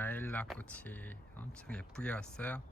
라일락 꽃이 엄청 예쁘게 왔어요.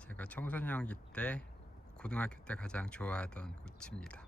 제가 청소년기 때 고등학교 때 가장 좋아하던 꽃입니다.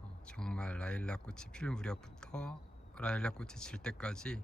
어, 정말 라일락 꽃이 필 무렵부터 라일락 꽃이 질 때까지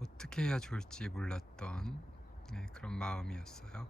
어떻게 해야 좋을지 몰랐던 네, 그런 마음이었어요.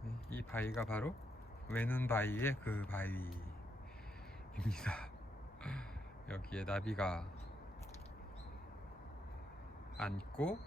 네, 이 바위가 바로 외눈 바위의 그 바위입니다. 여기에 나비가 앉고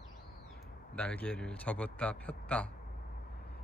날개를 접었다 폈다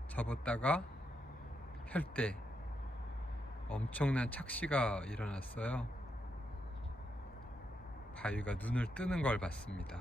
접었다가 펼 때 엄청난 착시가 일어났어요. 바위가 눈을 뜨는 걸 봤습니다.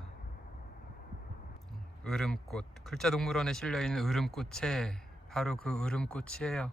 으름꽃 글자동물원에 실려 있는 으름꽃에 바로 그 으름꽃이에요.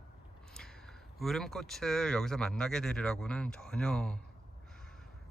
으름꽃을 여기서 만나게 되리라고는 전혀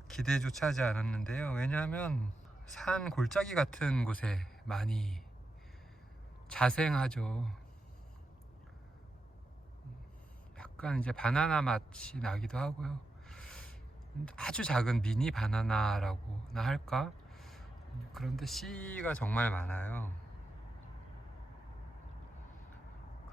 기대조차 하지 않았는데요. 왜냐하면 산 골짜기 같은 곳에 많이 자생하죠. 약간 이제 바나나 맛이 나기도 하고요. 아주 작은 미니 바나나라고나 할까? 그런데 씨가 정말 많아요.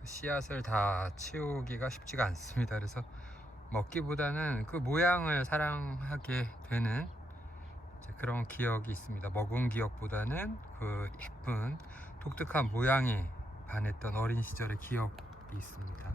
그 씨앗을 다 치우기가 쉽지가 않습니다. 그래서 먹기보다는 그 모양을 사랑하게 되는 그런 기억이 있습니다. 먹은 기억보다는 그 예쁜 독특한 모양에 반했던 어린 시절의 기억이 있습니다.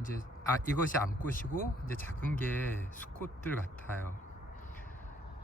이제 아 이것이 암꽃이고 이제 작은 게 수꽃들 같아요.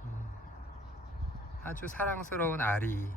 음, 아주 사랑스러운 알이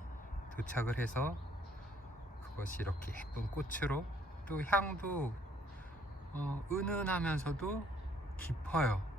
도착을 해서 그것이 이렇게 예쁜 꽃으로 또 향도 어, 은은하면서도 깊어요.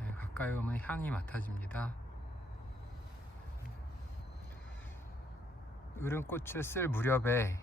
네, 가까이 오면 향이 맡아집니다. 으름꽃을 쓸 무렵에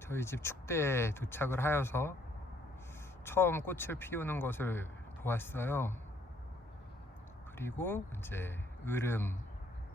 저희 집 축대에 도착을 하여서 처음 꽃을 피우는 것을 보았어요. 그리고 이제 으름,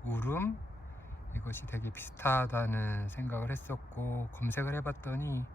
우름 이것이 되게 비슷하다는 생각을 했었고 검색을 해봤더니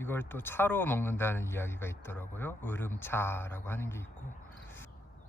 이걸 또 차로 먹는다는 이야기가 있더라고요. 으름차라고 하는 게 있고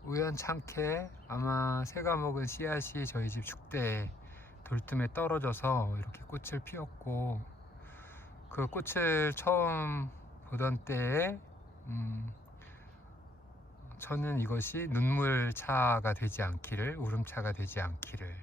우연찮게 아마 새가 먹은 씨앗이 저희 집 축대에 돌틈에 떨어져서 이렇게 꽃을 피웠고 그 꽃을 처음 보던 때에 음, 저는 이것이 눈물차가 되지 않기를 울음차가 되지 않기를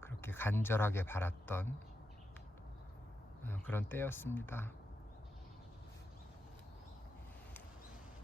그렇게 간절하게 바랐던 어, 그런 때였습니다.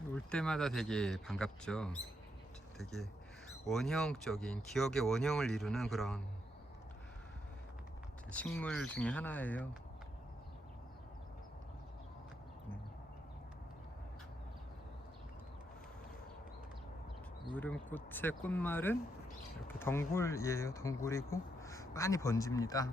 올 때마다 되게 반갑죠. 되게 원형적인 기억의 원형을 이루는 그런 식물 중에 하나예요. 으름꽃의 꽃말은 이렇게 덩굴이에요. 덩굴이고 많이 번집니다.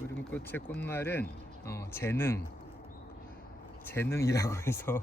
으름꽃의 꽃말은 어, 재능, 재능이라고 해서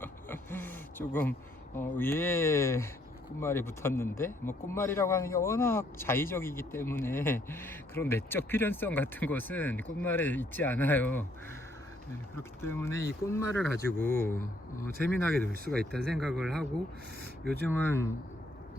조금 어, 위에 꽃말이 붙었는데 뭐 꽃말이라고 하는 게 워낙 자의적이기 때문에 그런 내적 필연성 같은 것은 꽃말에 있지 않아요. 네, 그렇기 때문에 이 꽃말을 가지고 어, 재미나게 놀 수가 있다는 생각을 하고 요즘은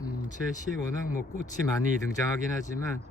음, 제 시에 워낙 뭐 꽃이 많이 등장하긴 하지만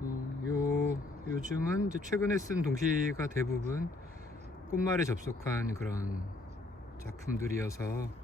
어, 요 요즘은 이제 최근에 쓴 동시가 대부분 꽃말에 접속한 그런 작품들이어서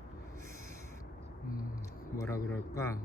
음, 뭐라 그럴까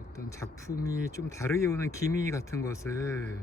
어떤 작품이 좀 다르게 오는 기미 같은 것을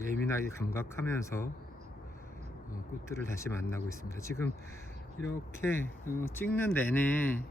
예민하게 감각하면서 어, 꽃들을 다시 만나고 있습니다. 지금 이렇게 어, 찍는 내내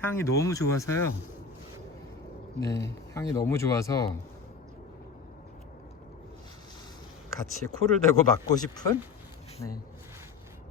향이 너무 좋아서요. 네, 향이 너무 좋아서 같이 코를 대고 맡고 싶은 네,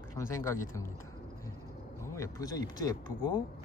그런 생각이 듭니다. 네, 너무 예쁘죠? 잎도 예쁘고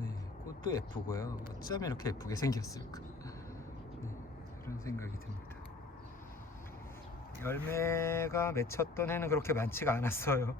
네, 꽃도 예쁘고요. 어쩜 이렇게 예쁘게 생겼을까? 네, 그런 생각이 듭니다. 열매가 맺혔던 해는 그렇게 많지가 않았어요.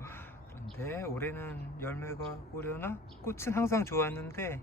그런데 올해는 열매가 오려나? 꽃은 항상 좋았는데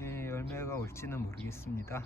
예, 열매가 올지는 모르겠습니다.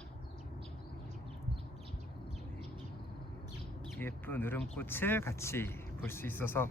예쁜 으름꽃을 같이 볼 수 있어서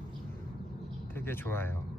되게 좋아요.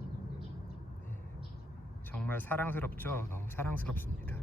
예, 정말 사랑스럽죠. 너무 사랑스럽습니다.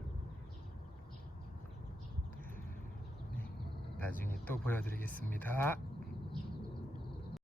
네, 나중에 또 보여드리겠습니다.